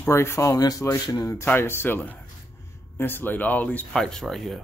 spray foam insulation in the entire ceiling. Insulate all these pipes right here.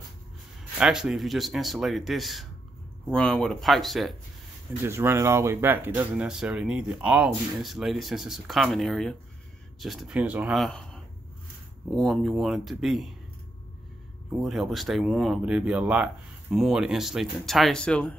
Actually, if you just insulated this run with a pipe set and just run it all the way back, it doesn't necessarily need to all be insulated since it's a common area. Just depends on how warm you want it to be. It would help it stay warm, but it'd be a lot more to insulate the entire ceiling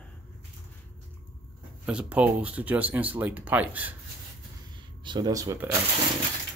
as opposed to just insulate the pipes. So that's what the action is.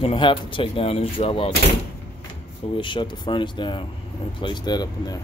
Gonna have to take down this drywall too. So we'll shut the furnace down and place that up in there.